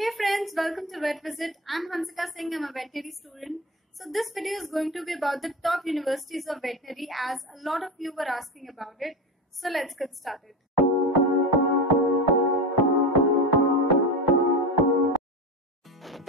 Hey friends, welcome to Vet Visit. I'm Hansika Singh, I'm a veterinary student. So this video is going to be about the top universities of veterinary as a lot of you were asking about it. So let's get started.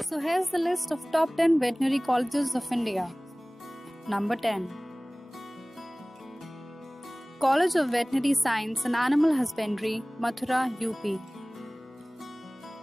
So here's the list of top 10 veterinary colleges of India. Number 10. College of Veterinary Science and Animal Husbandry, Mathura, UP.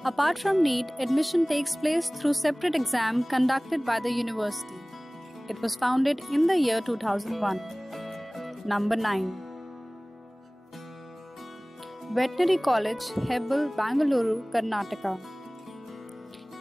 Apart from NEET, admission takes place through separate exam conducted by the university. It was founded in the year 2001. Number 9. Veterinary College, Hebbal, Bangalore, Karnataka.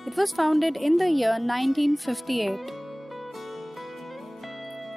It was founded in the year 1958.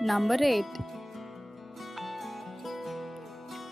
Number 8.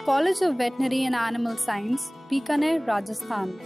College of Veterinary and Animal Science, Bikaner, Rajasthan.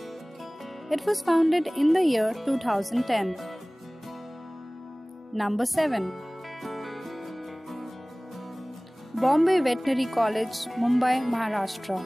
It was founded in the year 2010. Number 7. Bombay Veterinary College, Mumbai, Maharashtra.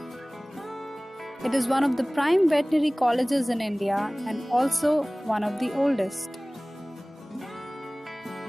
It is one of the prime veterinary colleges in India and also one of the oldest.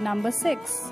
Number 6.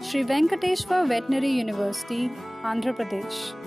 Sri Venkateshwar Veterinary University, Andhra Pradesh.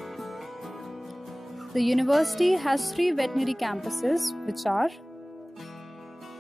The university has three veterinary campuses, which are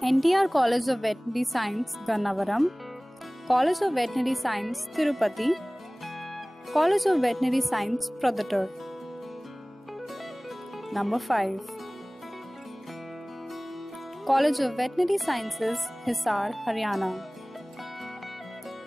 NTR College of Veterinary Science, Gannavaram, College of Veterinary Science, Tirupati, College of Veterinary Science, Proddatur. Number 5. College of Veterinary Sciences, Hisar, Haryana.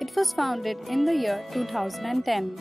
It was founded in the year 2010.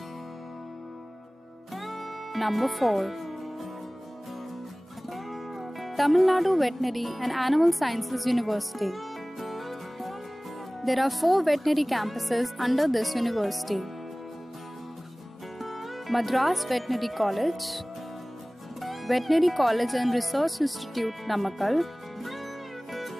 Number 4. Tamil Nadu Veterinary and Animal Sciences University. There are four veterinary campuses under this university. Madras Veterinary College, Veterinary College and Research Institute Namakkal,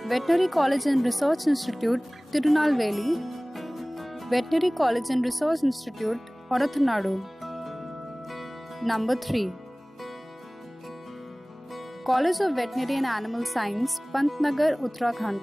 Veterinary College and Research Institute Tirunelveli, Veterinary College and Research Institute Orathanadu. Number 3 College of Veterinary and Animal Science, Pantnagar, Uttarakhand.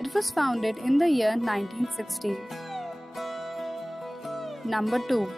It was founded in the year 1960. Number 2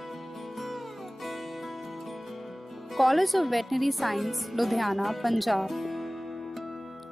College of Veterinary Science, Ludhiana, Punjab.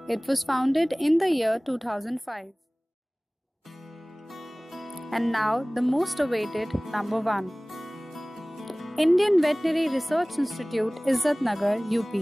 It was founded in the year 2005. And now the most awaited number 1. Indian Veterinary Research Institute, Izatnagar, UP.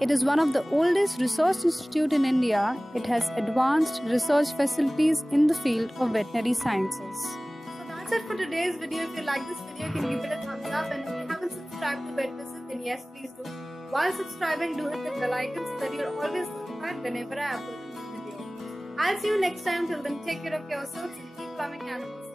It is one of the oldest research institute in India. It has advanced research facilities in the field of veterinary sciences. So that's it for today's video. If you like this video, you can give it a thumbs up and if you haven't subscribed to VetVisit, then yes, please do. While subscribing, do hit the bell icon so that you're always notified whenever I upload a new video. I'll see you next time. Till then, take care of yourselves and keep loving animals.